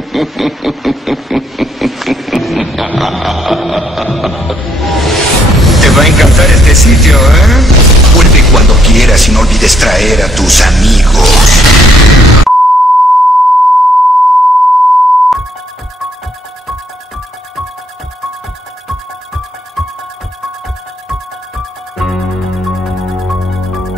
Te va a encantar este sitio, ¿eh? Vuelve cuando quieras y no olvides traer a tus amigos.